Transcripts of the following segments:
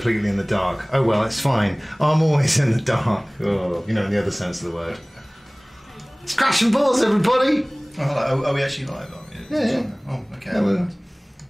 completely in the dark. Oh well, it's fine. I'm always in the dark. Oh, you know, in the other sense of the word. It's crashing balls, everybody. Oh, hello. Are we actually live? Are we? Yeah, yeah. Oh, okay. Yeah, we're,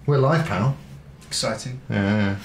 we're live, pal. Exciting. Yeah.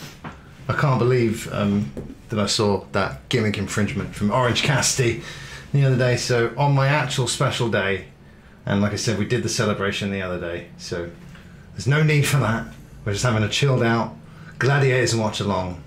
I can't believe um, that I saw that gimmick infringement from Orange Cassidy the other day. So on my actual special day, and like I said, we did the celebration the other day. So there's no need for that. We're just having a chilled out gladiators and watch along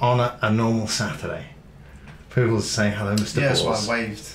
on a, a normal Saturday. People say hello, Mr. Yeah, that's why. I waved.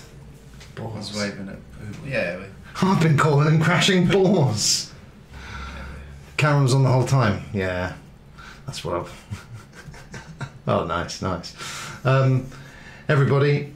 I was waving at. Yeah. we- I've been calling them crashing. Cameron was on the whole time. Yeah, that's what I've. oh, nice, nice. Um, everybody,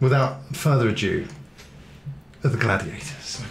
without further ado, are the gladiators.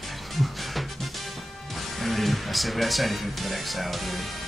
I mean, I said we don't say anything for the next hour, do we?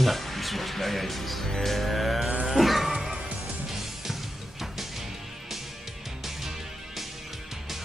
No. We just watch Gladiators.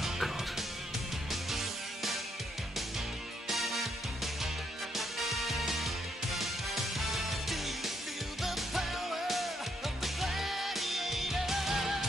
Oh God.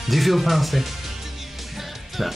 Do you feel the power, Steve? No. No,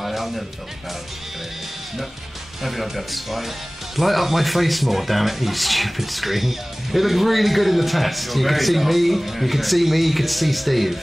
I, I've never felt the power of Gladiators. No, I don't think I'd be able to survive it. Light up my face more, damn it, you stupid screen. It looked really good in the test. You're You could see dark, me, yeah, you could see me, you could see Steve.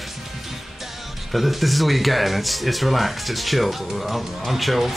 But this, this is all you're getting. It's it's relaxed, it's chilled. I'm, I'm chilled.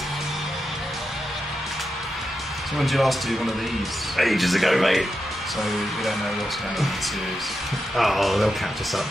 So when did you last do one of these? Ages ago, mate. So we don't know what's going on in the series. Oh, they'll catch us up.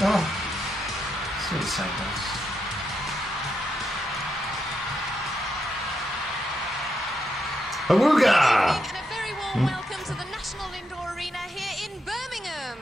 Oh, still the same as. Awooga! And a very warm welcome to the National Indoor Arena here in Birmingham.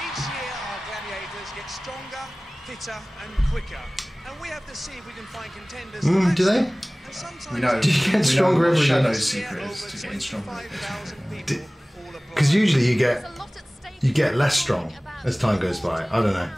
Each year, our gladiators get stronger, fitter, and quicker. And we have to see if we can find contenders. Mm, do they? them. And sometimes We know. Do you get stronger every year? Shadow's secret is to getting stronger. 25,000 people Did- all apply. Because usually you get a lot at stake you get less strong as time goes by. I don't know.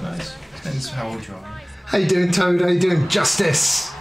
Nice. Depends how old you are. How you doing, Toad? How you doing, Justice?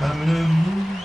Um,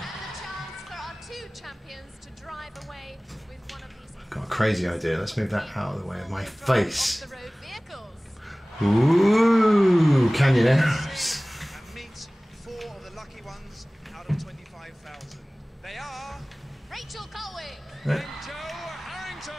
champions to drive away with one of these Got a crazy idea. Let's move that out of the way of my face. Ooh, Canyoneros. Meet four of the lucky ones out of 25,000. They are Rachel Colwick. Eh. and Joe Harrington.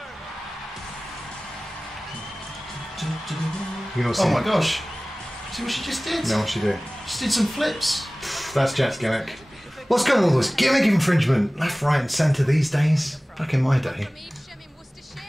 You know, oh my gosh. See what she just did? No, what she do? She did some flips. That's Jet's gimmick. What's going on with this gimmick infringement? Left, right, and centre these days. Back in my day. From Evesham in Worcestershire.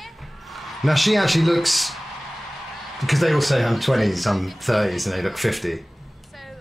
Now she actually looks. Because they all say I'm 20s, I'm 30s, and they look 50.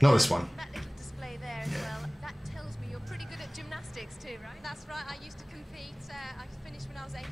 Not this one. That little display there as well. That tells me you're pretty good at gymnastics too, right? That's right. I used to compete. Uh, I finished when I was 18,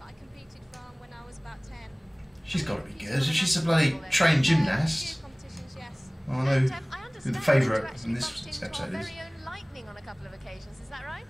I competed when I was about 10. She's got to be good. She's a bloody trained gymnast. Competitions, yes. I know And, um, I who the favourite in this episode is. very own lightning on a couple of occasions. Is that right?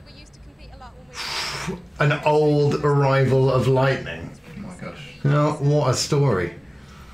That's. We used to compete a lot when we. An old arrival of lightning. Oh my gosh. You know, what a story.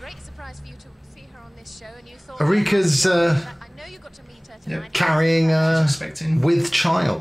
Great surprise for you to see her on this show, and you thought. Ulrika's, uh, I know you got to meet her Yeah, tonight. Carrying uh, Expecting. with child.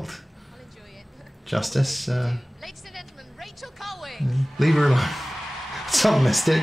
I'll enjoy it. Justice, uh, Ladies and gentlemen, Rachel Colwick. leave her alone. Some missed it.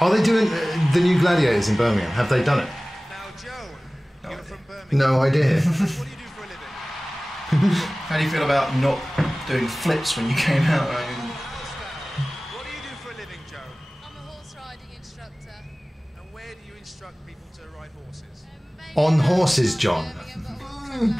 Are they doing uh, the new Gladiators in Birmingham? Have they done it? Now, Joe, No you're idea. from Birmingham. No idea. How do you feel about not doing flips when you came out? I mean, What do you do for a living, Joe? I'm a horse riding instructor. And where do you instruct people to ride horses? On horses, John. Hmm.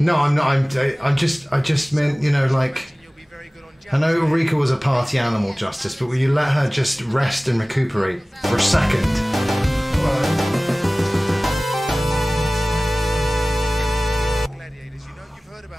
No, I'm not. I'm. I'm just. I just meant. You know, like. And you'll be very good on I know jumps. Ulrika was a party animal, Justice, but will you let her just rest and recuperate for a second?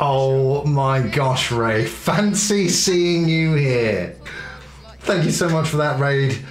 Oh my gosh, Ray. Fancy seeing you here. Thank you so much for that raid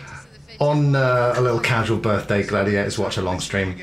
on uh, a little casual birthday Gladiators watch along stream.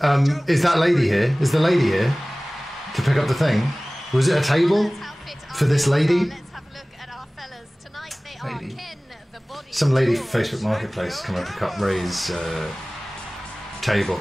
Um, is that lady here? Is the lady here to pick up the thing? Was it a table for this lady? Lady. Some lady Facebook Marketplace come to pick up Ray's uh, table.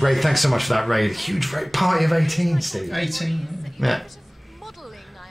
Ray, thanks so much for that raid. Huge raid. Party of 18, Steve. 18. Yeah.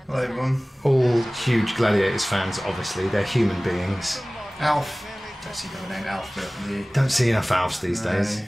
Hello, everyone. All huge Gladiators fans, obviously. They're human beings. Alf. Don't see the other name, Alf, but the. Don't see enough Alfs these days.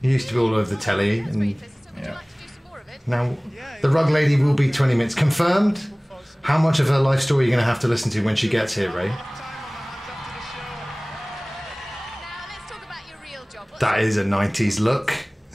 He used to be all over the telly, and Yeah. like to do some more of it? now the rug lady will be 20 minutes. Confirmed? How much of her life story are you going to have to listen to when she gets here, Ray? Now let's talk about your real job. What's That is a 90s look.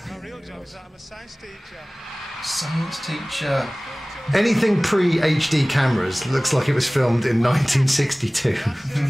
My real job is that I'm a science teacher. Science teacher. Anything pre HD cameras looks like it was filmed in 1962.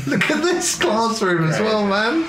Look at this classroom as well, man.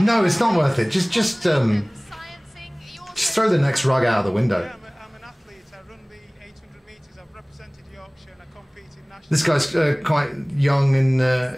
no, it's not worth it. Just, just, um, sciencing? You also just throw the next rug out of the window. I'm, a, I'm an athlete. I run the 800 metres. I've represented Yorkshire and I compete in national. This guy's uh, quite young and uh,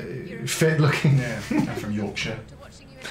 fit looking. Yeah, I'm from Yorkshire.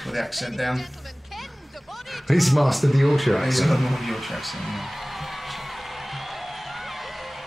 With the accent down. He's mastered the Yorkshire He's accent. got a normal Yorkshire accent. Yeah.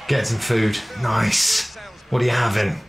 Get some food. Nice. What are you having?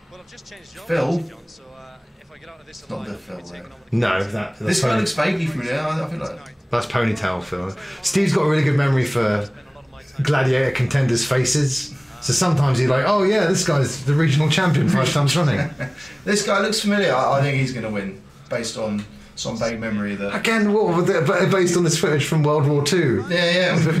Well, I've just changed jobs, Phil? John, so uh, if I get out of this Not alive, the I'll Phil, taking right. on the No, that, that's, This guy pony, looks vaguely familiar. I, I feel like. that's ponytail Phil. Steve's got a really good memory for spend a lot of my time. gladiator contenders' faces. So sometimes you're like, oh yeah, this guy's the regional champion five times running. This guy looks familiar. I, I think he's going to win based on some vague memory that. Again, what was it, based on this footage from World War Two? Yeah, yeah.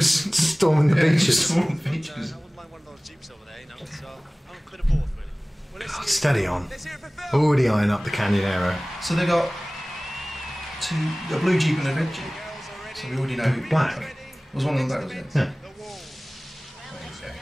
Storming the Yeah, beaches. storm I beaches. wouldn't mind one of those jeeps over there, you know. So I'm a bit of both, really. Well, let's God, steady on. Let's hear it for Phil. Already eyeing up the Canyonero. So they got two, a blue jeep and a red jeep. So we already know who. Black. Was one of them black? Was it? Yeah.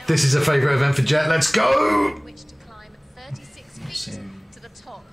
This is a favourite event for Jet. Let's go! which to climb 36 feet Same. to the top.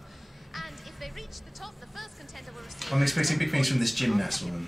And if they reach the top, the first contender will receive. I'm expecting big things from this gymnast woman.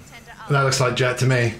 That looks like Jet to me.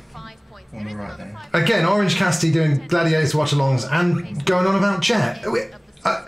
On the right another there. Again, Orange Cassidy doing Gladiators watch-alongs and going on about Jet. We- uh,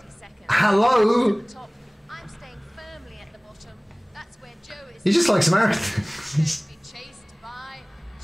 hello? At the top, I'm staying firmly at the bottom. That's where Joe is. He just likes American things. to be chased by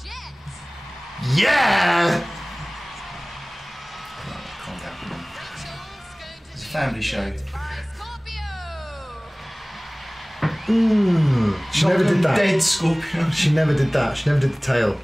Jet. yeah! Calm down. Rachel's going to It's a family show. Mm, she never did that. Dead scorpion. She never did that. She never did the tail.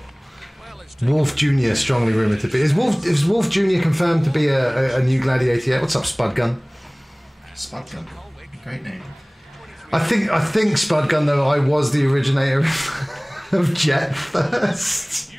Wolf Jr. strongly rumoured to be. Is Wolf is Wolf Jr. confirmed to be a, a, a new gladiator yet? What's up, Spud Gun? Spud gun. Great name. I think I think Spud Gun though I was the originator of Jet first.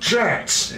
Jet.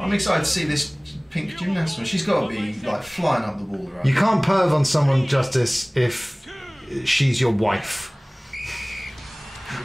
I'm excited to see this pink gymnast one. She's got to be like flying up the wall, right? You can't perv on someone, Justice, if she's your wife.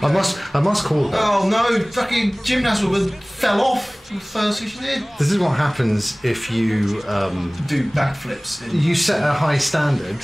I must I must call her. Oh no! Fucking gymnast woman fell off the first thing she did. This is what happens if you um, Do backflips. You set a high standard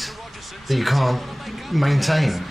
that you can't maintain.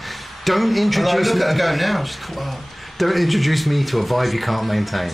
Don't introduce look me, at her go now. She's caught up. don't introduce me to a vibe you can't maintain.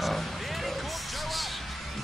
Oh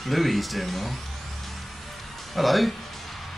my god. Louis doing well. Hello,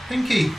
Pinky.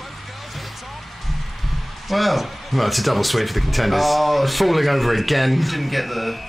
Well, Well, it's a double sweep for the contenders. Oh, Falling over again. didn't get the.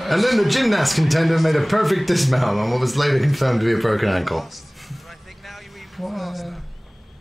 And then the gymnast contender made a perfect dismount on what was later confirmed to be a broken ankle. I think now you even What? Well,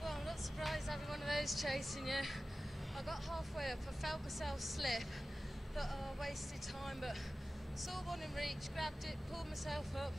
I'm not surprised having one of those chasing you. I got halfway up, I felt myself slip. Thought, oh, I wasted time, but saw one in reach, grabbed it, pulled myself up,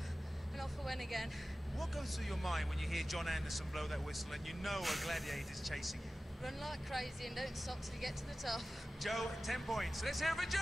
and off I went again. What goes through your mind when you hear John Anderson blow that whistle and you know a gladiator's chasing you? Run like crazy and don't stop till you get to the top. Joe, 10 points. Let's hear it for Joe!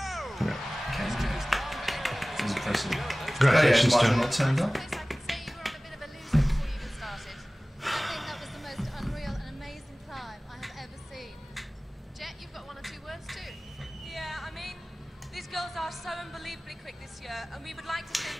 It was impressive. Congratulations, Gladiators might have John. not turned up.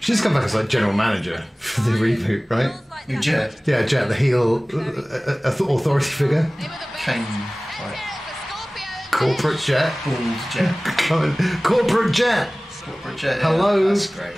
She's come back as like general manager for the reboot, right? Like Jet? Yeah, Jet, the heel uh, uh, authority figure. They were. Kane. Let's Like, hear it for Scorpio. Corporate jet. Bald jet. Corporate jet. Corporate jet. yeah, Hello. That's great.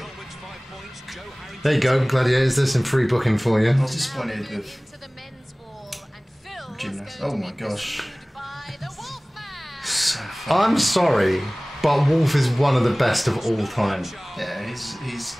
There you go, gladiators. There's some free booking for you. I was disappointed with To the men's wall and Phil gymnast. Oh my gosh. by the Wolfman. So. I'm sorry, but Wolf is one of the best of all time. Yeah, he's he's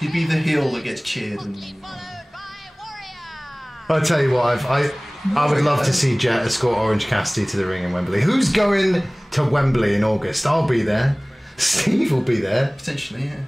he'd be the heel that gets cheered and Followed by Warrior. I tell you what, I've, I I would love to see Jet escort Orange Cassidy to the ring in Wembley. Who's going to Wembley in August? I'll be there. Steve will be there. potentially, yeah.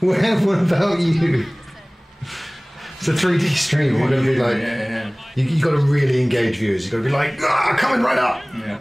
Where? What about you? It's a 3D stream. You're gonna be yeah, like, yeah, you, you got to really engage viewers. You've got to be like, ah, coming right up. yeah.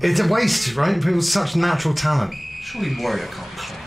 It's a waste, right? People's such natural talent. Surely Warrior can't climb.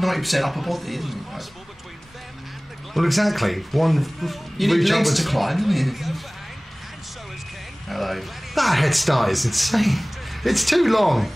Ninety percent upper body, isn't it? Like, Well, exactly. One You need legs to climb, don't you? Hello. That head start is insane. It's too long.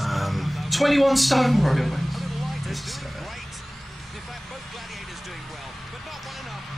Um, Twenty-one stone Warrior.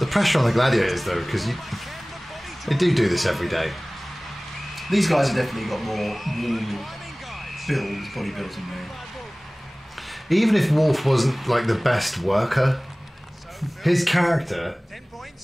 The pressure on the gladiators, though, because you they do do this every day. These guys have definitely got more wall build, body build than me. Even if Wolf wasn't like the best worker, his character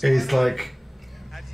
is like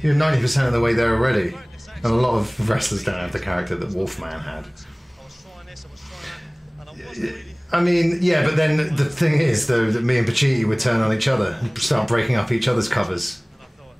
you're ninety percent of the way there already. And a lot of wrestlers don't have the character that Wolfman had. I was trying this, I was trying that, and I wasn't really. I mean, yeah, but then the thing is, though, that me and Pacitti would turn on each other and start breaking up each other's covers. And I thought,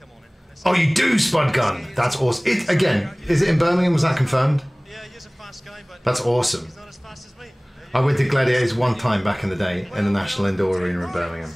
come on, in. let's- Oh, you do, Spud Gun! That's awesome. It, again, is it in Birmingham? Was that confirmed? Yeah, he's a fast game, but That's awesome. he's not as fast as me. I went to Gladiators one time back in the day in the National Indoor Arena in Birmingham.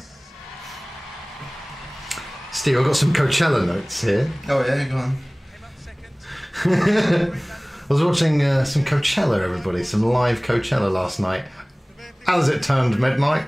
Steve, I've got some Coachella notes here. Oh yeah, go on. I was watching uh, some Coachella, everybody, some live Coachella last night. As it turned midnight,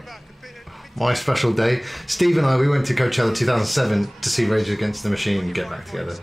my special day. Steve and I, we went to Coachella 2007 to see Rage Against the Machine get back together.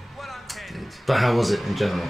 But how was it in general?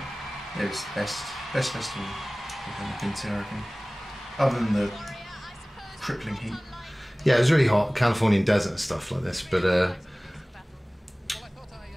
It was best best festival I've been to, I reckon. Other than the crippling heat. Yeah, it was really hot, Californian desert and stuff like this. But uh,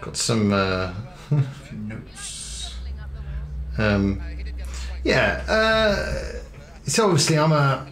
got some. Uh, A few notes. Um, yeah, uh, so obviously I'm a,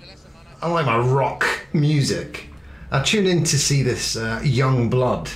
I like my rock music. I tune in to see this uh, Yungblud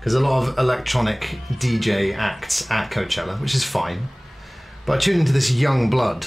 because a lot of electronic DJ acts at Coachella, which is fine. But I tune into this Yungblud,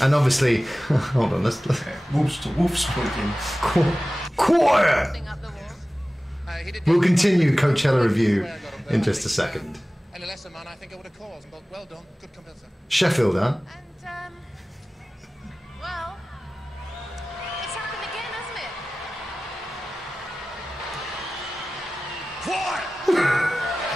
and obviously, hold on, let's, let's Okay. Wolves to wolves talking. Qu- choir. Up the wall. We'll continue Coachella review in just a second. Any lesser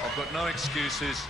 I've got no excuses.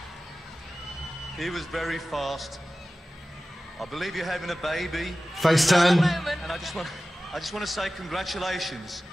He was very fast. I believe you're having a baby, Face turn. And I just want, I just want to say congratulations.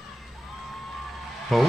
Oh,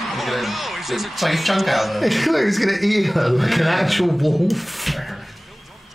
Look at him. Just take his chunk out of there. look, he's gonna eat her like an actual wolf.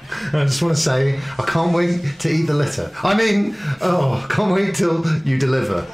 I just want to say, I can't wait to eat the litter. I mean, oh, can't wait till you deliver.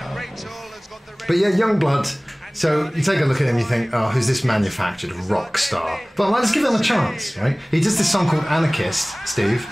And Rachel has got the But yeah, Yungblud. So you take a look at him, you think, oh, who's this manufactured rock star? But let's give him a chance, right? He does this song called Anarchist, Steve.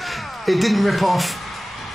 It didn't rip off.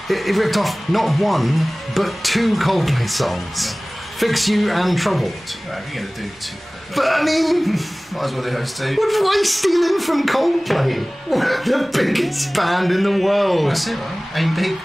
It, it ripped off not one, but two Coldplay songs, "Fix You" and "Trouble." Right, we're gonna do two. But I mean, Might as well do those two. what why stealing from Coldplay? the biggest band in the world. That's it, right? Aim big.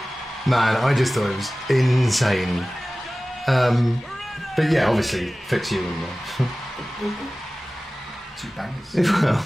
Man, I just thought it was insane. Um, but yeah, obviously, "Fix You" and. Two bangers. well.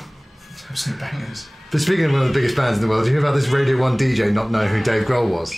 Absolute bangers. But speaking of one of the biggest bands in the world, do you hear about this Radio 1 DJ not knowing who Dave Grohl was?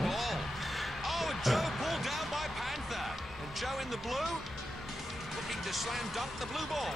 Oh,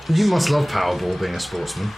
You must love Powerball being a sportsman.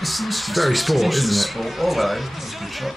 It's, it's very sport, it's isn't it? Sport. Oh, well, that was a good shot.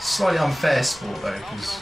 Slightly unfair sport though, because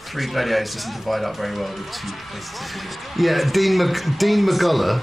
three gladiators doesn't divide up very well with two competitors. Yeah, Dean, Mc, Dean McCullough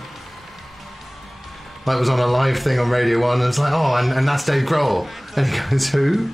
like was on a live thing on Radio One, and it's like, oh, and, and that's Dave Grohl, and he goes, who?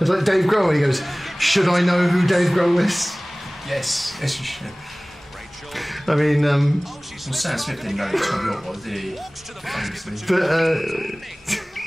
It's like Dave Grohl, and he goes, should I know who Dave Grohl is? Yes, yes, you should. I mean, um, Well, Sam Smith didn't know Thom Yorke was, did he? Obviously. but uh,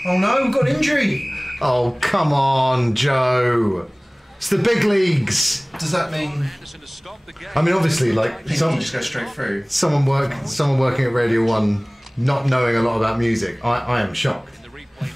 Oh no, we've got an injury! oh come on, Joe, it's the big leagues. Does that mean I mean, obviously, like some, just go straight through? someone work, someone working at Radio One, not knowing a lot about music, I, I am shocked.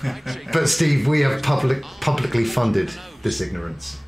but Steve, we have public, publicly funded this ignorance.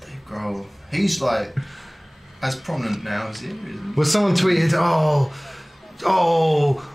Dave Grohl. He's like as prominent now as he is. Well, someone tweeted, "Oh, oh."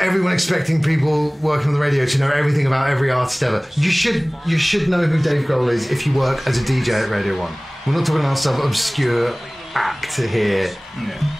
Everyone expecting people working on the radio to know everything about every artist ever. You should you should know who Dave Grohl is if you work as a DJ at Radio One. We're not talking about some obscure act here. Yeah.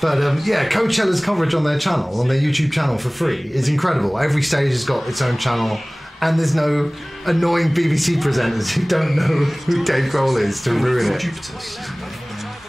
But um, yeah, Coachella's coverage on their channel, on their YouTube channel for free, is incredible. Every stage has got its own channel, and there's no annoying BBC presenters who don't know who Dave Grohl is to ruin it. Jupiter's.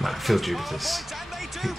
Nah, Phil Jupitus.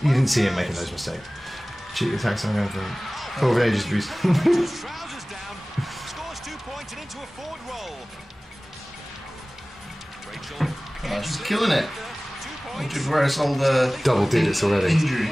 You didn't see him making those mistakes. Cheat attacks on over over ages boost. Trousers down, scores two points into a forward roll. Rachel, Oh, she's killing it. Which is where the Double digits already. injury,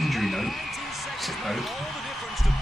injury note, note,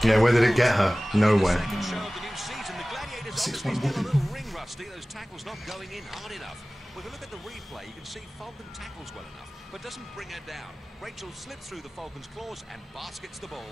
Yeah, where did it get her? Nowhere. the new season, the Gladiators six obviously point still a whooping. little ring rusty, those tackles not going in hard enough. Well, if you look at the replay, you can see Falcon tackles well enough, but doesn't bring her down. Rachel slips through the Falcon's claws and baskets the ball.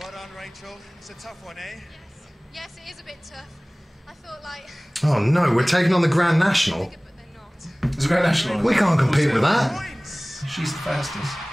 Well done, Rachel. It's a tough one, eh? Yes, yes it is a bit tough. I thought like Oh no, we're taking on the Grand National. bigger, but they're not. There's a great national. We can't compete with that. She's the fastest.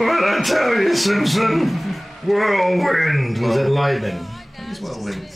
Well, I tell you, Simpson, whirlwind. Was it lightning? It's whirlwind.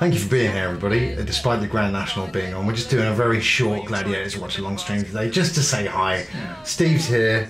Thank you for being here, everybody. Uh, Despite the Grand National being on, we're just doing a very short Gladiators Watch Along stream today, just to say hi. Steve's here.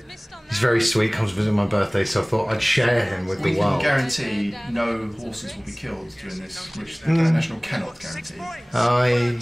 He's very sweet. Comes to visit my birthday, so I thought I'd share him with We the can guarantee no horses will be killed during this, which the Mm. national cannot guarantee. I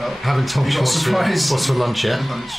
Oh, haven't told you what's for, what's for lunch yet. Lunch.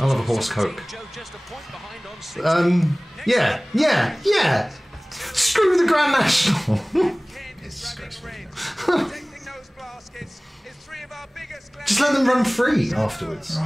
I'll have a horse coke. Joe just a point behind on six. Um, yeah, yeah, yeah. Screw the Grand National. It's disgraceful. Protecting those baskets is three of our biggest Just let them run free afterwards.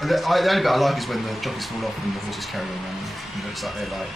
And the, I, the only bit I like is when the jockeys fall off and the horses carry on around. It looks like they're like,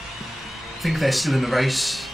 think they're still in the race.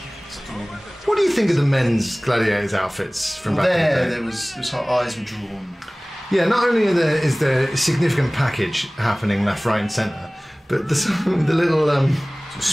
What do you think of the men's gladiators outfits from back in There, the day? there was, it was her eyes were drawn. Yeah, not only are there, is there a significant package happening left, right, and centre, but the, the little um,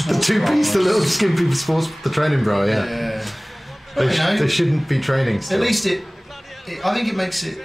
the two piece, the little skimpy sports, the training bra. Yeah, Yeah. They, sh- know, they shouldn't be training. Still. At least it, it, I think it makes it,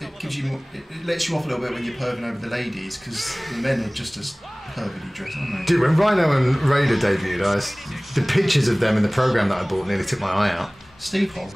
it gives you, more, it, it lets you off a little bit when you're perving over the ladies because the men are just as pervily dressed, aren't they? Dude, when Rhino and Raider debuted, I was, the pictures of them in the program that I bought nearly took my eye out. Steve Hogg.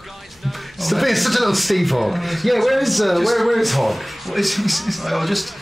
So being such a little Steve Hog. Yeah, where is uh, Just- where where is Hog? What is he? He's like, oh, just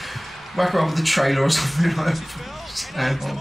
whack around with the trailer or something like on.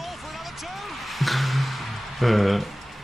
Uh,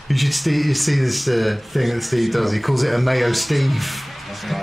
you should see, you see this uh, thing that Steve does. He calls it a Mayo Steve.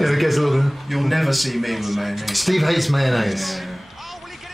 Yeah, it gets a little. You'll never see me with mayonnaise. Steve hates mayonnaise,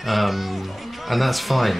Yeah. um, and that's fine.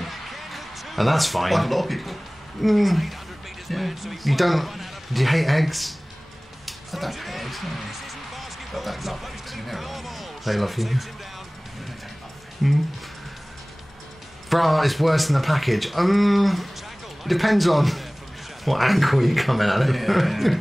And that's fine. a lot of people. Yeah. You don't. Do you hate eggs? I don't hate eggs, no. But don't love eggs, you know. They love you. Mm. Bra is worse than the package. Um, it depends on what angle you're coming at it. Yeah,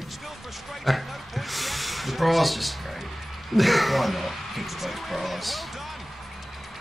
yeah. the bra's just great. Why not? Of bras.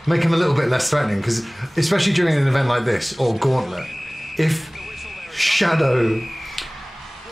Make them a little bit less threatening because, especially during an event like this or Gauntlet, if Shadow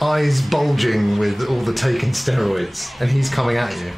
eyes bulging with all the taken steroids and he's coming at you,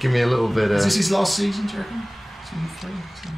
give me a little bit Is of. this his last season, do you reckon? Season three? Season-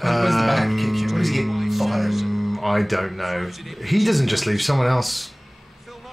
When- Where's the back kick you? When does he get fired? I don't know. He doesn't just leave someone else.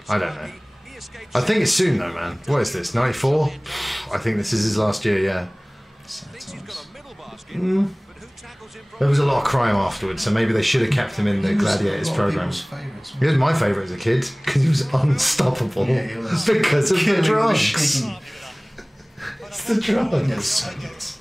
I don't know. I think it's soon though, man. What is this? 94? I think this is his last year, yeah. Mm. There was a lot of crime afterwards, so maybe they should have kept him in the Gladiators a lot of program. He was my favourite as a kid because he was unstoppable Yeah, he was. because of the drugs. It's the drugs.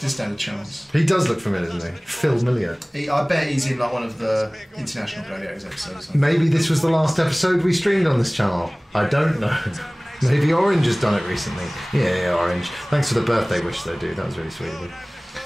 Yes, so yes. Just stand a chance. He does look familiar, doesn't he? Phil Millier. He, I bet he's in like one of the International Gladiators episodes. Maybe this was the last episode we streamed on this channel. I don't know. Maybe Orange has done it recently. Yeah, yeah, Orange. Thanks for the birthday wish, though, dude. That was really sweet of you.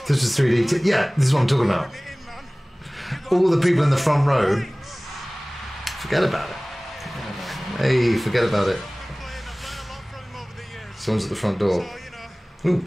This was 3D. T- yeah, this is what I'm talking about. All the people in the front row, forget about it. Hey, forget about it. Someone's at the front door. Ooh,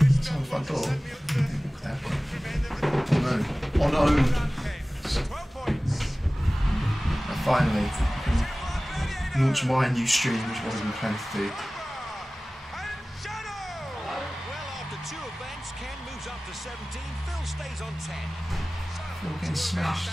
On. Oh. Oh. And finally, launch my new stream, which I wasn't planning to do. Two Ken moves up to 17. Phil stays on 10. We're getting smashed.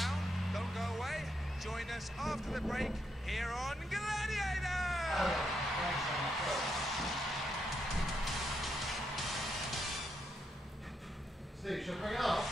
Don't go away. Join us after the break here on Gladiator. Steve, should I bring it up?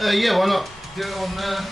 Uh, yeah, why not? Do it on there.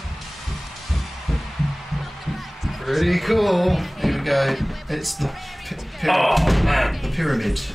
Pretty cool. Here we go. It's the pi- pyra- Oh, man. the pyramid.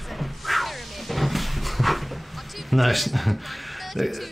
No, it's-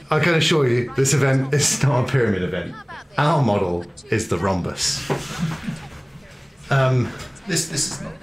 I can assure you, this event is not a pyramid event. Our model is the rhombus. Um, This this is not.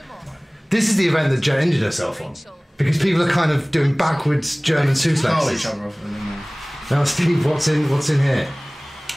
this is the event that Jet injured herself on. Because people are kind of doing backwards German Call each suplexes. other off and then Now, Steve, what's in what's in here?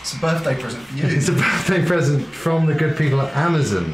it's a birthday present for you. It's a birthday present from the good people at Amazon.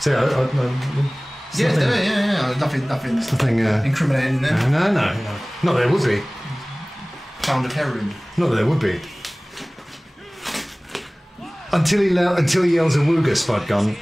So, I, I, I, yeah, nothing, yeah, yeah, yeah. Nothing, nothing nothing uh, incriminating there. no, no, no, no. Not there would be. Pound of heroin. Not there would be. Until he le- until he yells a wooga spud gun,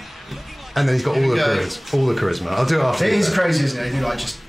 and then he's got all the charisma. All the charisma. I'll do it after. It is crazy, isn't it? You like just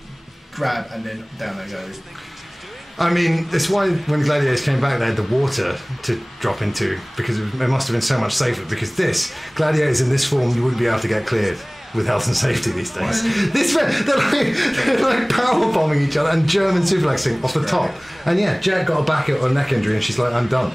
grab and then down they go. I mean, it's why when Gladiators came back, they had the water to drop into because it must have been so much safer. Because this Gladiators in this form, you wouldn't be able to get cleared with health and safety these days. This they're like they're like power bombing each other and German suplexing off the top. And yeah, Jet got a back or neck injury, and she's like, "I'm done."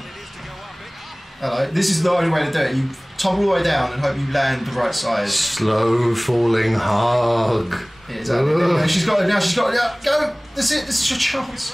Hello. This is the only way to do it. You topple all the way down and hope you land the right size. Slow falling hug. Yeah, exactly. Now she's got it. Now she's got it. Yeah, go. That's it. This is your chance.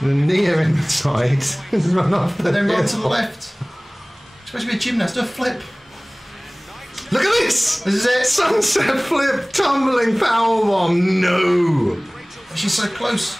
The knee her in the side and run off the And then run to hill. the left. Supposed to be a gymnast. Do a flip. Look at this! This is it. Sunset flip, tumbling powerbomb. No! She's so close.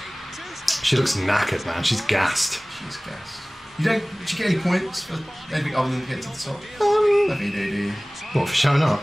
She looks knackered, man. She's gassed. She's gassed. You don't. Did you get any points for anything other than getting to the top? Um, you do, do you? what for showing up?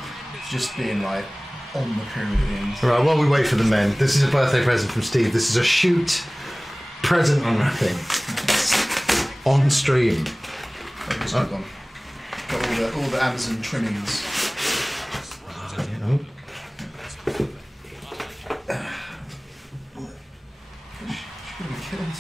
Just being like on the pyramid at the end. All right. While we wait for the men, this is a birthday present from Steve. This is a shoot present unwrapping on stream. Wait, what's going on? Got all the all the Amazon trimmings. You know? She's gonna be killed.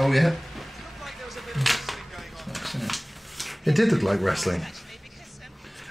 Oh yeah. It? Did look like wrestling.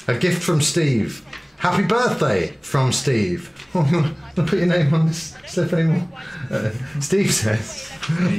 A gift from Steve. Happy birthday from Steve. Oh, you want to put your name on this slip anymore? Uh, Steve says.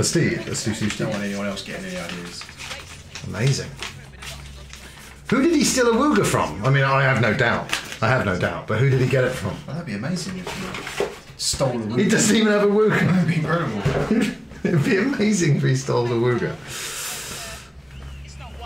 Steve. Uh, Steve, Steve, Don't Steve. want anyone else getting any ideas. Amazing. Who did he steal a Wooga from? I mean, I have no doubt. I have no doubt. But who did he get it from? Well, that'd be amazing if you stole a Wooga. He doesn't even have a Wooga. That'd be incredible. It'd be amazing if he stole the Wooga.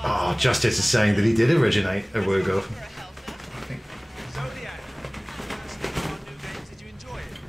Oh, Justice is saying that he did originate a Wooga.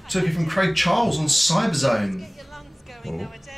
Took it from Craig Charles on Cyberzone.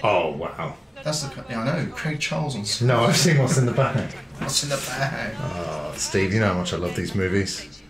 Oh, wow. That's the yeah, I know. Craig Charles on. Cyberzone. No, I've seen what's in the bag. What's in the bag? Oh, Steve, you know how much I love these movies.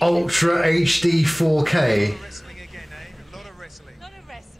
Ultra HD 4K.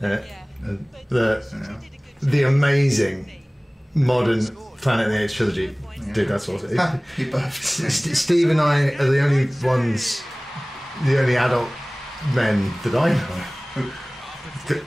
Uh, uh, the the amazing modern Planet of the Apes trilogy. Dude, that's what it Happy birthday. Steve and I are the only ones, the only adult men that I know. that-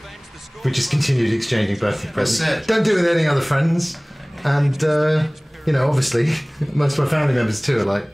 We just continued exchanging birthday presents. Don't do it with any other friends. And, uh, you know, obviously, most of my family members too are like,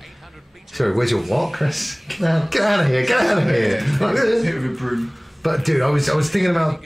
sorry, where's your what, Chris? Get out, get out of here, get out of here. Hit with a broom. But, dude, I was, I was thinking about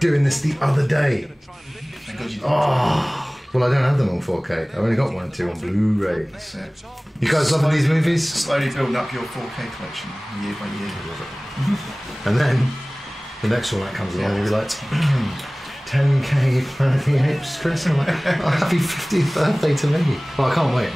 doing this the other day. Thank God you did. Oh, well, I don't have them on 4K. I've only got one and two on Blu-ray. That's it. You guys loving these movies? Slowly building up your 4K collection year by year. And then the next one that comes along, you'll be like, 10k Planet of the Apes, Chris. I'm like, oh, happy 50th birthday to me. Well, I can't wait.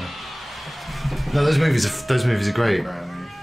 No, those movies are those movies are great.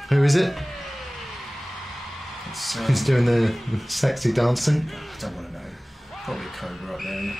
Who is it? Um, Who's doing the sexy dancing? I don't want to know. Probably a Cobra up there.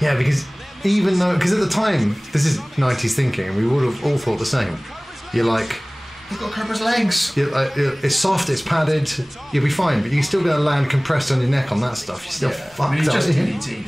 Yeah, because even though, because at the time, this is 90s thinking, and we would have all thought the same. You're like, He's got Cobra's legs. you're like you're- it's soft, it's padded, you'll be fine, but you're still going to land compressed on your neck on that stuff. You're still Yeah. fucked I mean, up. just I isn't he?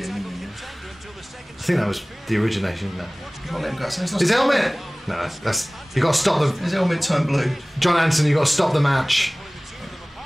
think that was the origination. No. You can't let him go. So it's not His helmet! No, that's, you got to stop the. His helmet turned blue. John Anderson, you got to stop the match.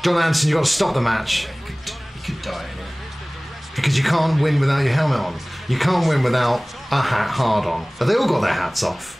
John Anderson, you got to stop the match He could die. Because you can't win without your helmet on. You can't win without a hat hard on. But they all got their hats off.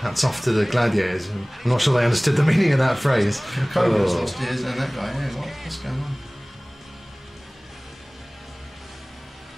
Hats off to the gladiators. I'm not sure they understood the meaning of that phrase. Cobra's Oh. lost his and that guy. What, what's going on?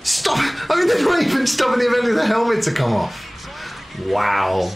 Stop! I mean, they're not even stopping the event with the helmet to come off. Wow.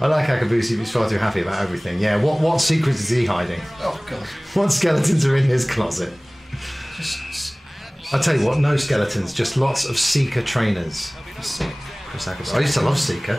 I like Akabusi, he's far too happy about everything. Yeah, what what secrets is he hiding? Oh god. What skeletons are in his closet? Just. I tell you what, no skeletons, just lots of Seeker trainers. Chris. I used to love Seeker.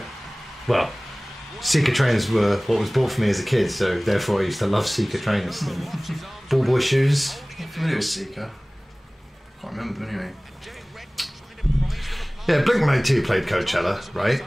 Well, Seeker trainers were what was bought for me as a kid, so therefore I used to love Seeker trainers. Ball boy shoes. I'm familiar with Seeker. Can't remember them anyway. Yeah, Blink 182 played Coachella, right?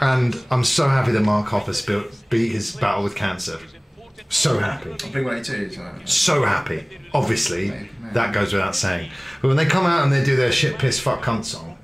And I'm so happy that Mark Hoppus built, beat his battle with cancer. So happy. Blink 182. So. So happy. Obviously, that goes without saying. But when they come out and they do their shit, piss, fuck, cunt song,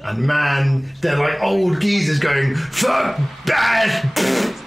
and man, they're like old geezers going, fuck, bad,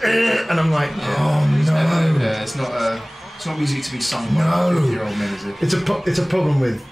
eh, and I'm like, oh no. Yeah, it's not uh, it's not music to be sung by No. 50 year old men, is it? It's a it's a problem with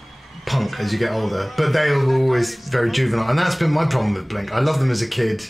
punk as you get older, but they are always very juvenile, and that's been my problem with Blink. I love them as a kid.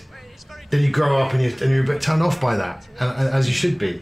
Then you grow up and you and you're a bit turned off by that, and, and- as you should be.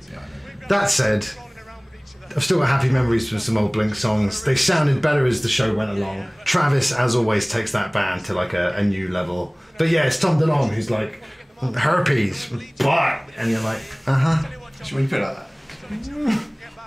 That said, I've still got happy memories from some old Blink songs. They sounded better as the show went along. Travis, as always, takes that band to like a, a new level. But yeah, it's Tom DeLonge who's like herpes, but and you're like, uh huh. So when you put it like that,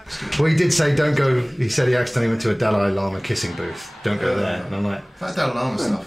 Well, he did say don't go. He said he accidentally went to a Dalai Lama kissing booth. Don't go there. And I'm like, that Dalai Lama stuff.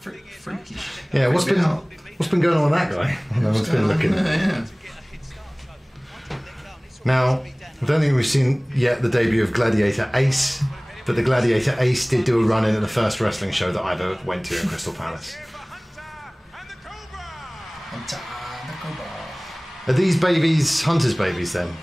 Freak, freaky. yeah, what's been what's been going on with that guy? No one's been looking. Yeah, yeah. Now, I don't think we've seen yet the debut of Gladiator Ace, but the Gladiator Ace did do a run in at the first wrestling show that I ever went to in Crystal Palace. Hunter, the Cobra. Are these babies Hunter's babies then?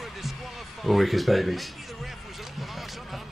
Ulrika's babies?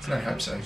I hope so.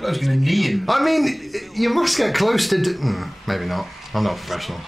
I was going to knee him. I mean, you must get close to. D- mm, maybe not. I'm not a professional.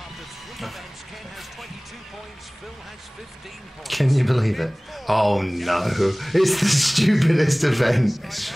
Can you believe it? Oh no! It's the stupidest event.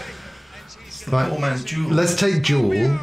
Right, Poor man's Duel. let's take Duel,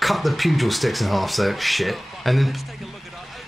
cut the pugil sticks in half so shit, and then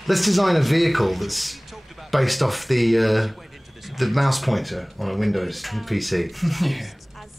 let's design a vehicle that's based off the uh, the mouse pointer on a Windows PC,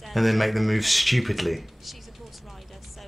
and then make them move stupidly. She's a horse rider, so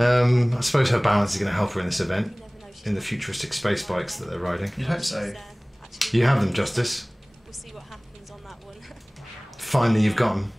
uh, Um, I suppose her balance is going to help her in this event, in the futuristic space bikes that they're riding. You'd hope so. You have them, Justice. we'll see what happens on that one. Finally, you've got them.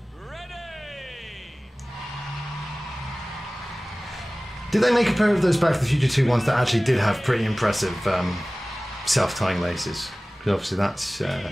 Did they make a pair of those Back to the Future 2 ones that actually did have pretty impressive um, self-tying laces? Because obviously that's, uh,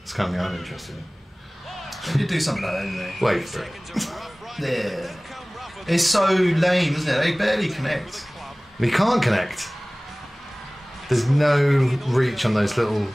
that's kind of the I'm interested in. They did do something like that, didn't they? Wait for it. There. It's so lame, isn't it? They barely connect. We can't connect. There's no reach on those little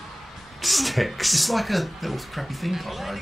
sticks. It's like a little crappy thing park ride.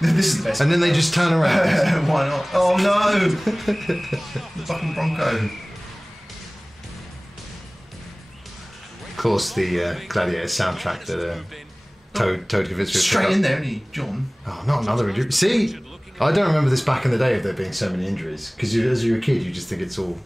this is the best. And then they just turn around. Why not? Oh no! Fucking Bronco. Of course, the uh, Gladiator soundtrack that uh, Toad, Toad convinced me to Straight in there, isn't he, John? Oh, not another injury. See, I don't remember this back in the day of there being so many injuries because you, as you're a kid, you just think it's all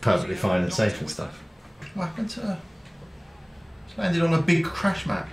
perfectly fine and safe and stuff. What happened to her? She landed on a big crash mat.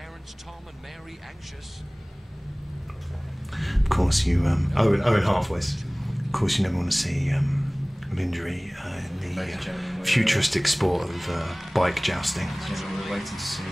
Of course, you um, Owen Owen Halfways. Of course, you never want to see um, injury uh, in the Ladies and gentlemen, uh, futuristic sport of uh, bike jousting. We're waiting to see.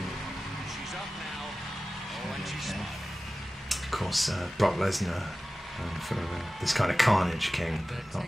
Of course, uh, Brock Lesnar um, for uh, this kind of carnage king, but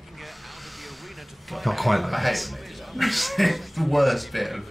not, not quite like this. when they do that. The worst bit of.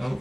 Oh,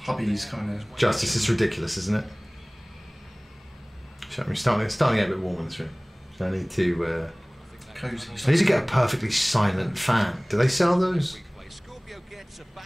hubby's kind of. Justice is ridiculous, isn't it? Shut me, starting, starting to get a bit warm in this room. So I need to. Uh, Cozy. I need to get a perfectly silent fan. Do they sell those?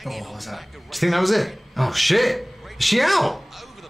Oh, what was that? Do you think that was it? Oh shit! Is she out?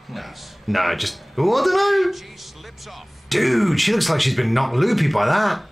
No. No, just. Oh, I don't know. Dude, she looks like she's been knocked loopy by that.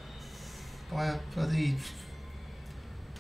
By a bloody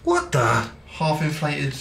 What the? half inflated.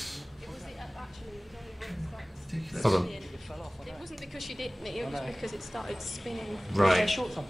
Ridiculous. Hold on. It wasn't because she hit me, it was because it started spinning. Right. Yeah, shorts on.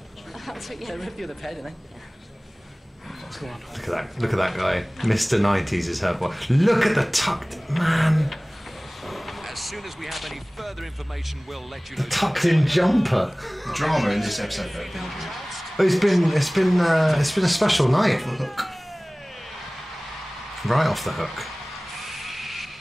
That's what, yeah. They ripped the other pair, didn't they? Look at that. Look at that guy. Mr. 90s is her boy. Look at the tucked man. As soon as we have any further information, we'll let you know. The Tucked in jumper. The drama in this episode, though, It's been it's been uh, it's been a special night. Right off the hook.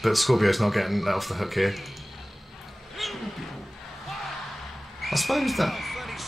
But Scorpio's not getting let off the hook here. I suppose that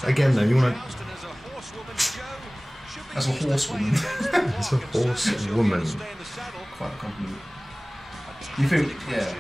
again though you want to as a horsewoman. as a horse woman. Quite a compliment. You feel, yeah.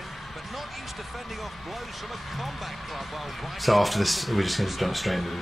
So after this, we're just going to jump straight into the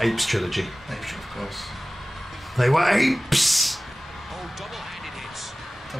Apes trilogy. Apes, of course. They were apes.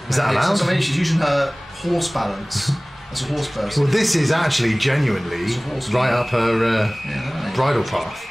Is that It's- allowed? I mean, she's using her horse balance as a horse person. Well, this is actually genuinely right up her uh, Yeah, bridal path.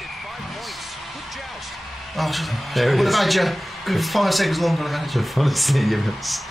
Oh, she's There it would had you five seconds longer. Would have had you. Honestly, you was,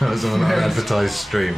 that was on our advertised stream.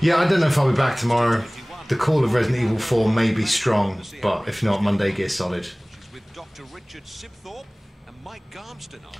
Yeah, I don't know if I'll be back tomorrow. The call of Resident Evil 4 may be strong, but if not, Monday Gear Solid.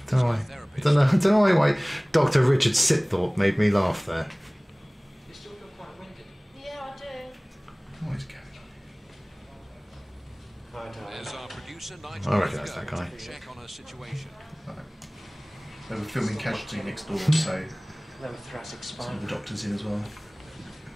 Don't know why. I don't know. I don't know why, why Dr. Richard Sitthorpe made me laugh there. Yeah, I do. Oh, Always go. There's our I recognise oh, that guy. Check on her situation. They were filming Casualty next door, so They were thoracic some spine. of the doctors in as well.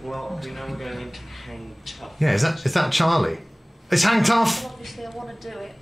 Well, we know we're going into hang tough. Yeah, is that is that Charlie? It's Hang Tough. Obviously, I want to do it.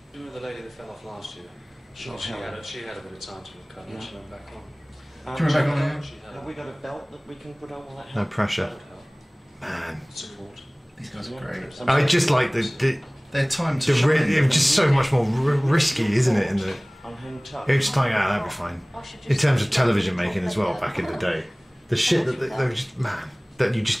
You Remember the lady that fell off last year? She, Oh, she, had, a, she had a bit of time to recover and Yeah. she went back on. Um, Can we back on have- now? She had Have we got a belt that we can put on? Will that No pressure. That would help. Man, Support. These guys are great. I just like the the, Their time to the shine. ri- it just so much more r- risky, isn't it? In the On hang tough. it was just like, ah, that'd be fine. In terms of television making as well, back in the day, the shit that they, they were just man that you just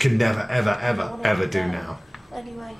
can never, ever, ever, ever do now. Anyway,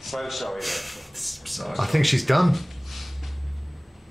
So sorry. Sorry. I think she's done.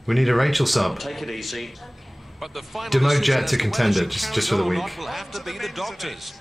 We need a Rachel sub. Take it easy. But the final Demote Jet to whether contender, just- just for the week. not Will have to be the doctors.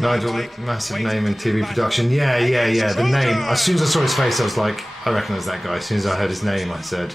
Nigel, massive name in TV production. Yeah, yeah, yeah. The name. As soon as I saw his face, I was like, I recognise that guy. As soon as I heard his name, I said,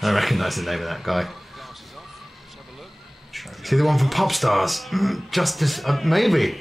I recognise the name of that guy. See the one from Pop Stars? Mm, Justice, uh, maybe.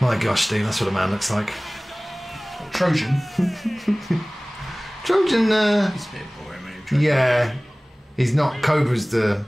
My gosh, Steve, that's what a man looks like. Trojan. Trojan, uh, He's a bit boring, maybe. Trojan. yeah, he's not. Cobra's the.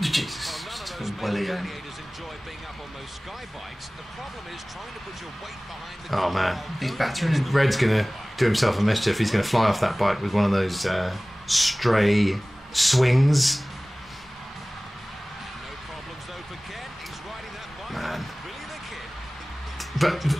Jesus. Welly, Gladiators enjoy being up on those sky bikes. The problem is trying to put your weight behind the Oh man, he's battering him. Red's gonna do himself a mischief. He's gonna fly off that bike with one of those uh, stray swings. No problems though for Ken. He's riding that bike. Man. Billy the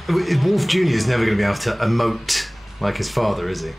Kid. But Wolf Jr. is never going to be able to emote like his father, is he?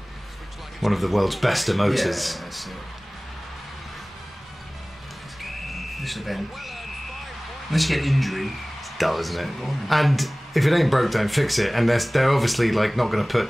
One of the world's best Yeah, emoters. that's it. This event. Unless you get injury. It's dull, isn't it? And if it ain't broke, don't fix it. And they're, they're obviously like not going to put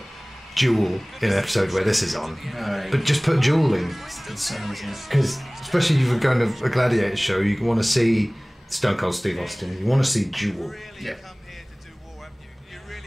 Duel in an episode where this is on. No. But just put Duel in. It's the concern, isn't it? Because especially if you're going to a gladiator show, you want to see Stone Cold Steve Austin. You want to see Duel. Yeah.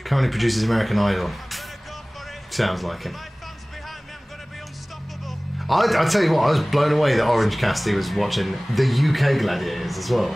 Currently produces American Idol. Sounds like him. I, I tell you what, I was blown away that Orange Cassidy was watching the UK Gladiators as well.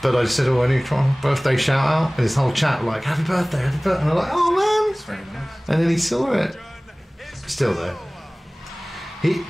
But I just said, "Oh, any birthday shout out," and his whole chat like, "Happy birthday, happy birthday," and I'm like, "Oh man, It's very nice. and then he saw it. Still though, he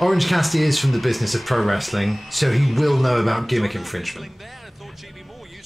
Orange Cassidy is from the business of pro wrestling, so he will know about gimmick infringement.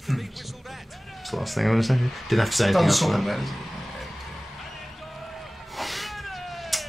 Hmm. That's the last thing I want to say. Didn't have to say anything Done else. sort on of that. well, isn't it?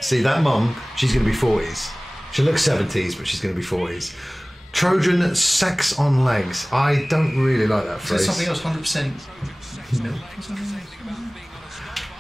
See that mum, she's going to be forties. She looks seventies, but she's going to be forties. Trojan sex on legs. I don't really like that phrase. something else? Hundred percent milk or something?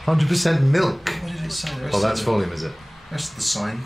Hundred percent milk. What did it say? Oh, that's volume, is it? Of the sign.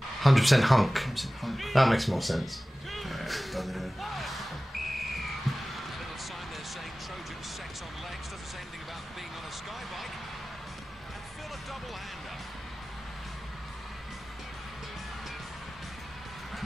Hundred percent hunk. 100% hunk. That makes more sense.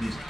Music.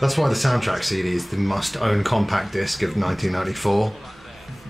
That's why the soundtrack CD is the must-own compact disc of 1994.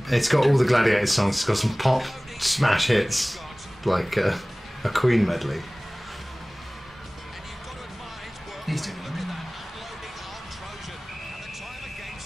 It's got all the Gladiator songs. It's got some pop smash hits, like uh, a Queen medley.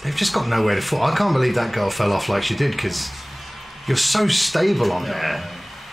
They've just got nowhere to fall. I can't believe that girl fell off like she did because you're so stable on there,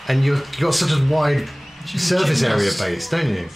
and you're, you've got such a wide She's a surface area base, don't you?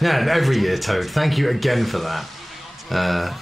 Yeah, every year, Toad. Thank you again for that. Uh,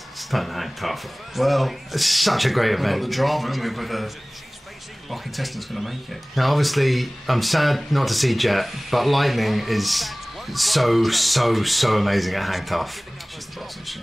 it's time to hang tough. Well, It's such a great we've got the event. drama haven't we, with uh, our contestant's going to make it. Now, obviously, I'm sad not to see Jet, but Lightning is so, so, so amazing at hang tough. She's the boss, isn't she?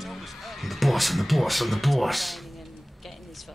I'm the boss, I'm the boss, I'm the boss. training and getting this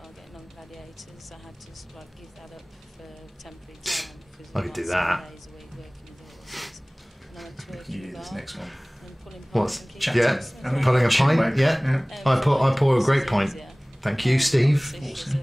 this next one. and pulling What's pints and yeah? Chatting. Pulling a Chin pint? wag. Yeah. I pour I pour a great pint. Thank you, Steve.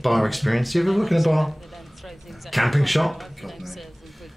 Bar experience. You ever work in a bar? Camping shop? God, no.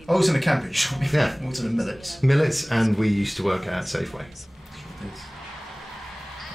I was oh, in a camping shop. Yeah. I was in a millets. Millets, and we used to work at Safeway.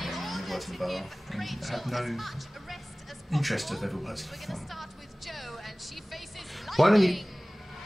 Yeah, I worked in the bar. And I had no interest of ever worked. Why don't you?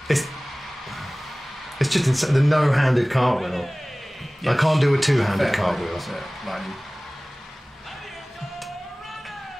It's it's just insane. The no-handed cartwheel. I can't do a two-handed cartwheel.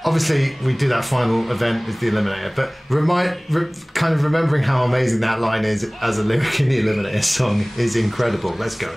Obviously, we do that final event with the Eliminator, but remind, re, kind of remembering how amazing that line is as a lyric in the Eliminator song is incredible. Let's go.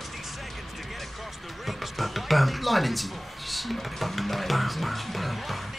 Lining's is it?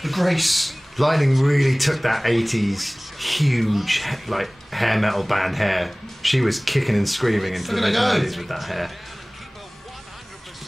The grace. Lightning really took that 80s huge like hair metal band hair. She was kicking and screaming into the Look at mid 90s with that hair.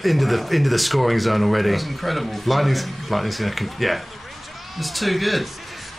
Into the into the scoring zone already. That's incredible. Lightning's Lightning's gonna yeah. It's too good.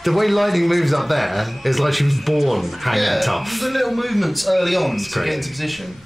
The way Lightning moves up there is like she was born hanging yeah, tough. The little movements early on to crazy. get into position.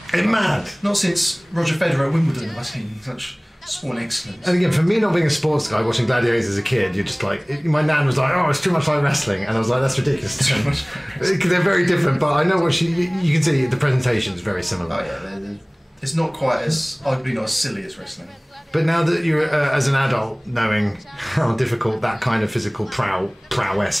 It's mad. Not since Roger Federer at Wimbledon have I seen such spawn excellence. And again, for me not being a sports guy, watching Gladiators as a kid, you're just like, it- my nan was like, oh, it's too much like wrestling. And I was like, that's ridiculous. They're very different, but I know what she, you you can see the presentation is very similar. Oh yeah, they're, they're, it's not quite as arguably not as silly as wrestling. But now that you're, uh, as an adult, knowing how difficult that kind of physical prow- prowess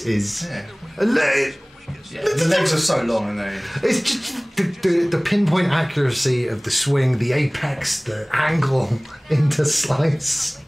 is, Yeah. Le- Yeah, the legs are so long and they. it's just the, the, the pinpoint accuracy of the swing, the apex, the angle into slice.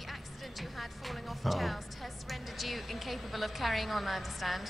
The accident you had falling off Oh. the joust has rendered you incapable of carrying on, I understand.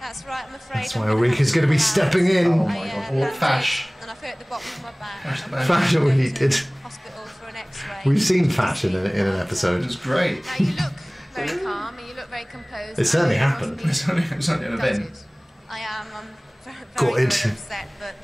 That's right, I'm afraid. That's why gonna Ulrika's going to be stepping in. Oh my god. Or Fash. And I feel at the bottom of my back. Fash the I'm band. Fash what he did. Hospital for an X-ray. We've seen Fash in, a, in an It episode. was great. Now you look very calm and you look very composed. It certainly happened. It's only, it's only an event. I am. I'm very, very, very upset, but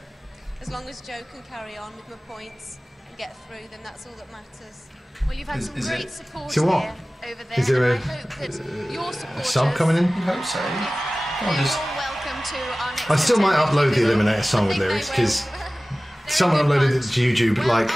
as long as Joe can carry on with my points and get through, then that's all that matters. Well, you've had Is- some is great it- support So what? here over there. Is there and a- I hope that uh, your A sub coming in? I hope so. Come on, They're just all welcome to our next I still might upload the Eliminator song with lyrics because someone uploaded it to YouTube Well, like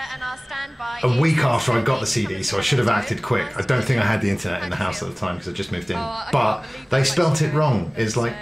our contender and our standby a week after I got the CD, so I should have acted quick. I don't think I had the internet in the house at the time because I just moved in. But they spelt it wrong. It's like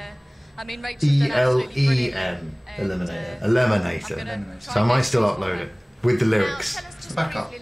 I mean, Rachel's E done L absolutely E brilliant. N And, Eliminator. uh, Eliminator. I'm So I might still get upload it with the lyrics. tell Back up.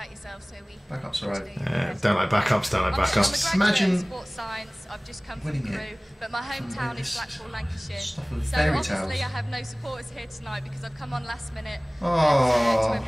A little about yourself so we Backups get are to right. the Yeah, don't like backups, don't like I'm Sean backups. Imagine- Sports Science. I've just come winning from it but my hometown is Blackpool, Lancashire. So obviously tales. I have no supporters here tonight because I've come on last minute. Oh,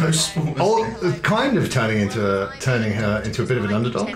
no sport. Oh, kind of turning into a turning her into a bit of an underdog.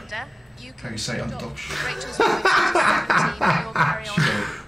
How you say underdog?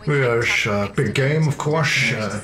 Yes, uh, big game, of course. Uh,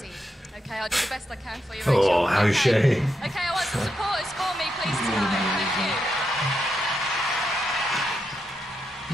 Okay, I'll do the best I can for you. oh, how Okay. shame. Okay, I want some supporters for tonight. Thank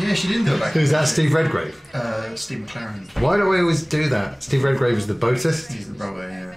you. Yeah, she didn't do it back. Who's that? Steve Redgrave. Uh, Steve McLaren. Why do we always do that? Steve Redgrave is the boatist. He's the brother, yeah.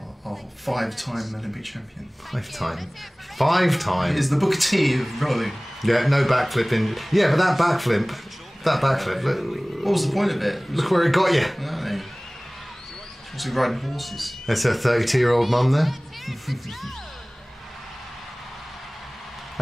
Oh, oh, five-time Olympic champion. Five time. Five time. Is the Booker T of rowing. Yeah, no backflip in. Yeah, but that backflip, that backflip. Look, What was the point of it? look where it got you. No. She was riding horses. That's her 32 year old mum there.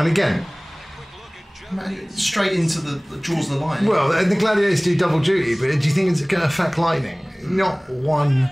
and again, Straight into the, the jaws of the lion. well, the gladiators do double duty, but do you think it's going to affect lightning? Not one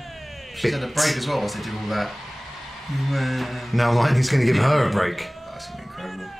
She bit. had a break as well as they did all that. Man. Now lightning's going to give her a break. Oh, that's gonna be incredible.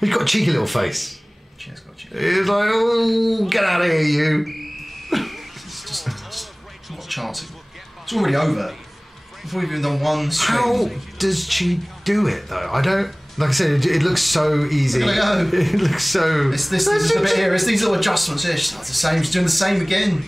He's got a cheeky little face. She has got you. He's like, oh, get out of here, you. It's just, just what a chance. It's already over. Before we've even done one How does she do it though? I don't. Like I said, it, it looks so easy. Look at her. It looks so It's this, this bit here. It's these little adjustments here. She's the same. She's doing the same again.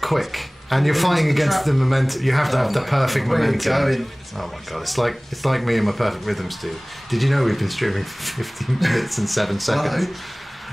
quick. And you're fighting against the momentum. You have to have Oh the perfect God, where are we momentum. Oh my god, it's like it's like me and my perfect rhythms do. Did you know we've been streaming for 15 minutes and seven seconds?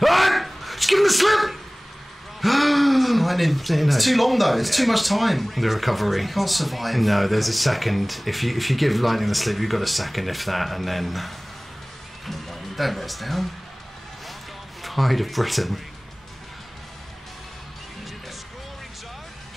Ah! Just give him the slip. Lightning. So, you know. It's too long though. It's too much time. The recovery. You can't survive. No, there's a second. If you if you give lightning the slip, you've got a second, if that, and then Don't let us down. pride of Britain.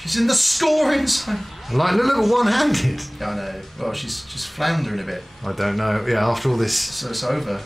She's in the scoring zone. Like look, look one-handed. Yeah, I know. Well, she's just floundering a bit. I don't know. Yeah, after all this, So it's over.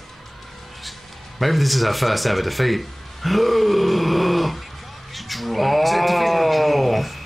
maybe this is her first ever defeat. Draw. It a defeat or a draw? Oh.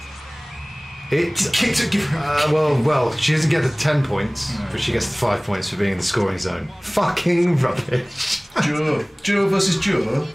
It Kicked it, give her Uh, well, well, she doesn't get the ten points, but she gets the five points for being in the scoring zone. Fucking rubbish. Joe. Joe versus Joe.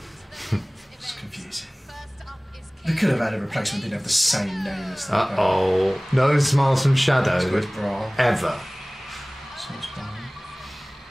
It's confusing. They could have had a replacement. Didn't have the same name as that. Uh oh, no smiles from Shadow Good bra. ever. It's.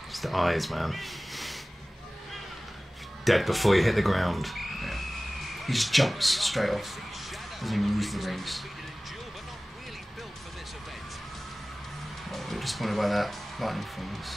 Just the eyes, man. Dead before you hit the ground. He just jumps straight off. Doesn't even use the rings. Oh, we're disappointed by that lightning performance.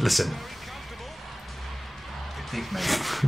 Listen, Big man.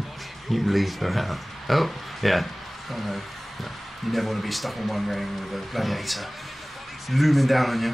you leave her out. Oh, yeah. Oh no. You never want to be stuck on one ring with a gladiator looming down on you.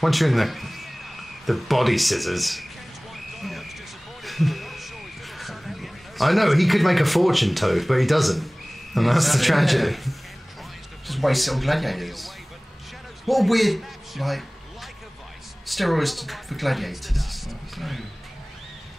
Once you're in the the body scissors. I know he could make a fortune, Toad, but he doesn't, and that's the tragedy. Just waste it on gladiators. What a weird, like, steroids to, for gladiators. It's like, there's no,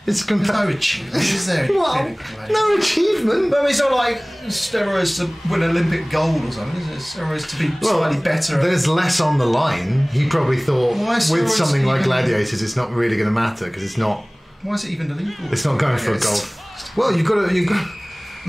It's there's compa- achievement, is there? in Well, no achievement. But I mean, it's not like steroids to win Olympic gold or something, is it? Steroids to be slightly better. at- There's less on the line. He probably thought Why is with steroids something like even- gladiators, it's not really going to matter because it's not. Why is it even illegal? It's not going for a Yes. gold. Well, you've got to. You've got.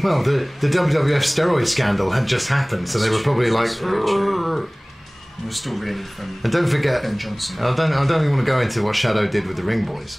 Well, the the WWF steroid scandal had just happened, so they were probably like. We're still reeling from And don't forget, Ben Johnson. I don't. I don't even want to go into what Shadow did with the Ring Boys.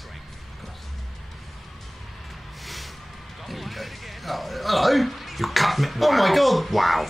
Here we go. Oh, hello. You cut me. Oh my god. Wow,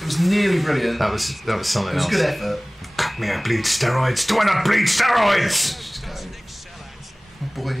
It was nearly brilliant. that was that was something It was else. good effort. Cut me. I bleed steroids. Do I not bleed steroids? Just go. Oh boy.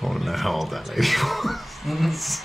I want to know how old that lady was.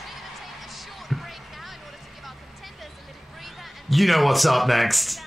You know what's up next.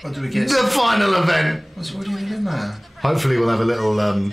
What do we get? The final event. What's what do you in there? Hopefully, we'll have a little. Um,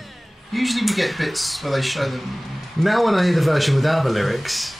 Usually we get bits where they show them. now, when I hear the version without the lyrics,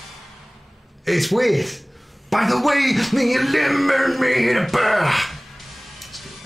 it's weird. By the way, me you limber me to bear.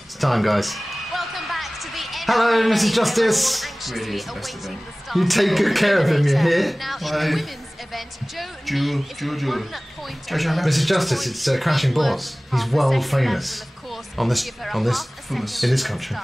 It's time, guys. Welcome back to the Hello, Mrs. Justice. Really is the best event. You take good care of him. You hear? Now in Hello. the women's event, Joe Joe, Neal is Joe, Joe. one point Joe, Joe, ahead. Mrs. Justice, it's uh, Crashing Balls. He's world famous battle, of course, on this give her a on this half a Hummus. in this country.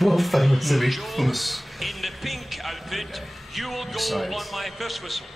World famous. isn't he? Hummus. In the pink outfit, you will go Excited. on my first whistle.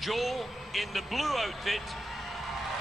Joel, in the blue outfit,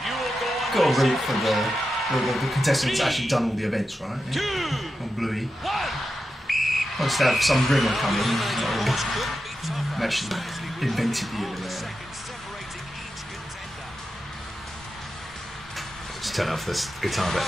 you will go on Got my a root for the, the, the, the contestants actually done all the events, right? Yeah. On Bluey. I'll just have some rimmer coming. in. and Actually invented the eliminator. Let's turn off this guitar bit.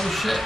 Oh shit.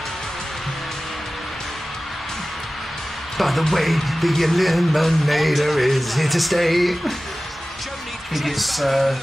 By the way, the Eliminator is here to stay. I think it's uh,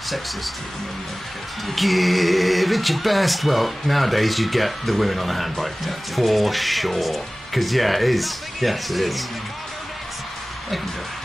sexist at the moment. Give it your best. Well, nowadays you'd get the women on a handbike for sure. Because yeah, it is. Yes, it is. They can do it.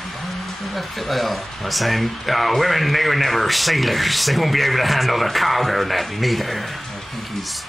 How fit they are. I'm saying uh, women they were never sailors. They won't be able to handle the cargo net neither. I think he's.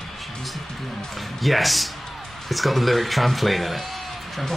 Actually, he's looking good on the phone. Yes, it's got the lyric trampoline in it. Trample.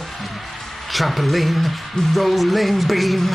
Trampoline, rolling beam.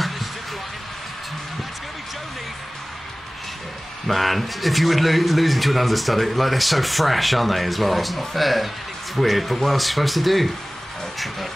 Man, if you were lo- losing to an understudy, like they're so fresh, aren't they, as well? It's not fair. It's weird, but what else are you supposed to do? Uh, trip up.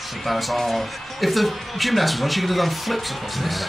so balance. Oh, if the gymnast was on, she could have done flips across this.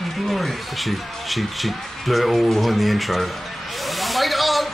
Oh, glorious. She, she, she blew it all in the intro. Oh my god!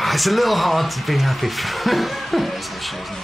Ah, It's a little hard to be happy for. yeah, it's no show, isn't it?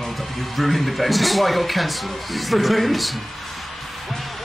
Well done. You ruined the base. This is why I got cancelled. Ruined?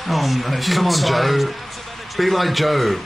Oh, oh no, she's Come on, inside. Joe. Be like Joe.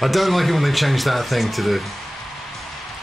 I don't like it when they change that thing to the.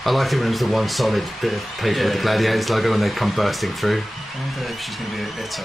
I liked it when it was the one solid bit of paper with the Yeah. Gladiators logo and they come bursting through. I wonder if she's going to be a bit better.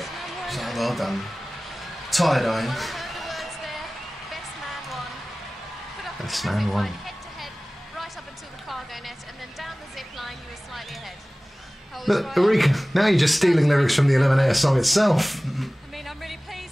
She's like, well done. Tired, you? Best man won. Head to head, right up until the cargo net, and then down the zip line, you were slightly ahead. Look. Eureka! Now you're just stealing lyrics from the Eliminator song itself.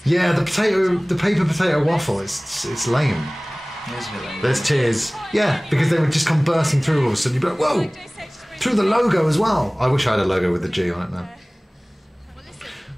Yeah, the potato, the paper potato waffle, it's it's lame. It is a bit lame. There's tears. Yeah, because they would just come bursting through all of a sudden. You'd be like, whoa! Through the logo as well. I wish I had a logo with the G on it now.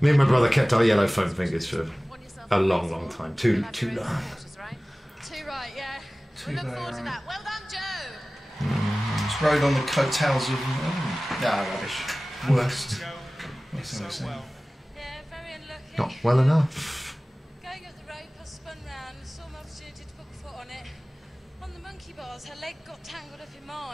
Me and my brother kept our yellow foam fingers for a long, long time. Too, too long. Too right, yeah. Too we look right, forward to that. Well done, Joe. Mm. Just rode on the coattails of. Oh, nah, rubbish. Worst. What's that saying? Yeah, very unlucky. Not well enough.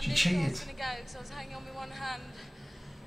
She knew where I was going to go because I was hanging on with one hand.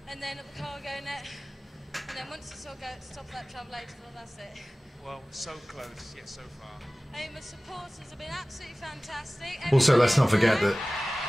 And then at the cargo net. And then once I saw go stop that travel later, I that's it. Well, so close, yet so far. Hey, my supporters have been absolutely fantastic. Also, let's not forget that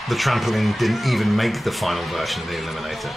the trampoline didn't even make the final version of the Eliminator.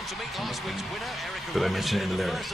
But I mentioned it in the lyrics.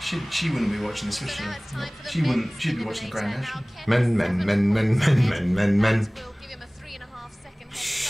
She, she wouldn't be watching this, would she? She wouldn't. She'd be watching the Grand National. Men, men, men, men, men, men, men, men.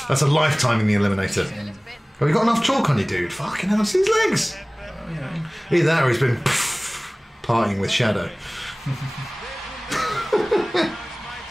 That's a lifetime in the Eliminator. Have you got enough chalk on you, dude? Fucking hell, see his legs. Oh, you know. Either that or he's been partying with Shadow.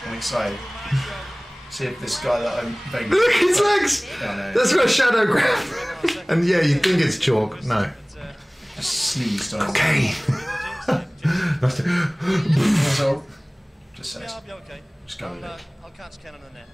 I'm excited. See if this guy that I'm vaguely. Look at his legs! I know. That's got a shadow graph. and yeah, you think it's chalk. No. Just sneezed on. Okay. That's so, just say. Yeah, I'll okay. Just go with it. I'll catch Ken on the net.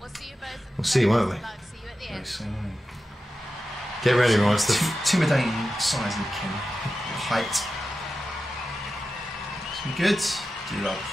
We'll see you both. We'll see, won't we? I'd like see you at the end. Get ready, everyone. It's the, Intimidating size and kin. Height. It's good. Do love?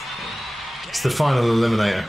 it's the final eliminator.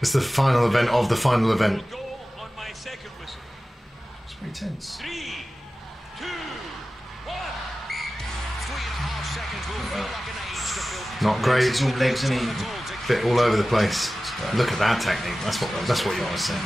It's the final event of the final event. It's pretty tense. Not great. It's all legs, isn't he? Bit all over the place. Look at that technique. That's what. That's what you want to see.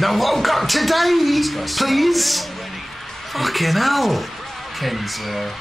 No, oh God, today, please. Fucking hell. Ken's uh,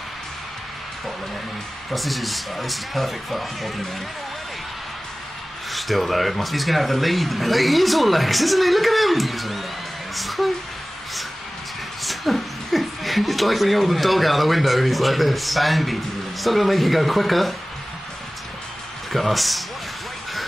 bottling it. isn't he? Plus, this is uh, this is perfect for upper body man. Still though, it must. He's gonna have the lead. The Look, he is all legs, isn't he? Look at him. He's all It's like when you hold the dog out the window and he's like this. Bambi. It's not going to make you go quicker. Look at us.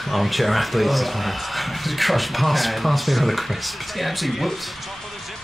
Armchair athletes. Oh. Crush my pass, pass me another crisp. Getting absolutely whooped.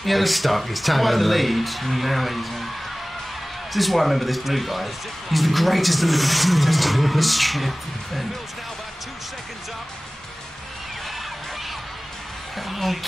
Yeah, He's stuck. He's tangled quite the lead. And now he's. Uh, This is why I remember this blue guy. He's the greatest in the history of the event.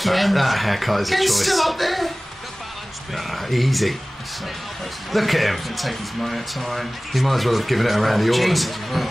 That, that haircut is a Ken's choice. still up there. Nah, easy. Look at him. Take his time. He might as well have given it around the Oh, order. Jesus, well.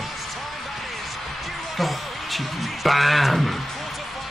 Oh, cheeky. Bam!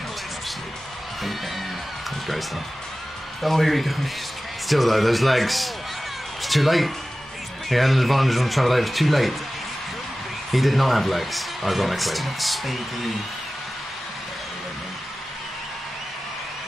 Absolute beatdown. That's great stuff. Oh, here he goes. Still though, those legs. It's too late. He had an advantage on travel. It was too late. He did not have legs, ironically. Still have the speed, did he?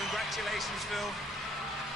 Congratulations, Phil.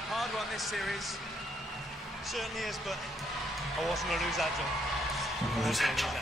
Hard one this series. Certainly is, but I wasn't going to lose that job. Lose that job.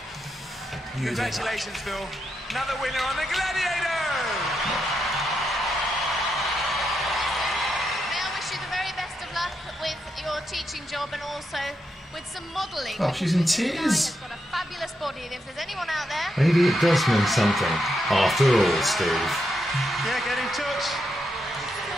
You did that. Congratulations, Phil. Another winner on the Gladiator. May I wish you the very best of luck with your teaching job and also with some modelling. Oh, she's in This guy tears. has got a fabulous body, and if there's anyone out there, Maybe it does mean something. After all, Steve. Yeah, get in touch.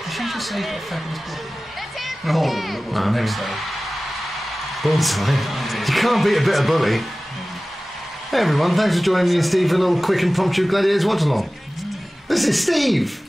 Did she just say got a fabulous body? let's. Oh, look what's Um. Bullseye. You can't beat a bit of bully. Hey everyone, thanks for joining me and Steve for a little quick impromptu Gladiators watch along. This is Steve.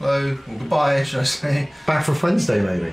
Hello, or goodbye, should I say? Back for Wednesday, maybe.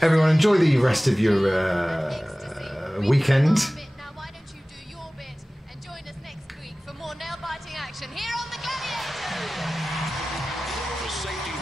Everyone, enjoy the rest of your uh, weekend. Now, why don't you do your bit and join us next week for more nail-biting action here on the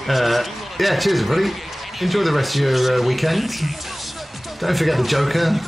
Gladiator? Uh, yeah, cheers, everybody. Enjoy the rest of your uh, weekend. Don't forget the Joker.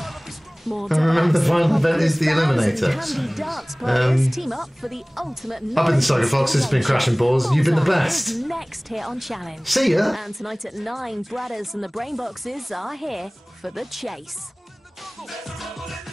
And remember, the final event is the Eliminator. Candy dance players Um, team up for the ultimate I've been Psycho Fox, this has been Crashing Balls. You've been the best. Next here on Challenge. See ya. And tonight at 9, Bradders and the Brain Boxes are here for the chase. Phil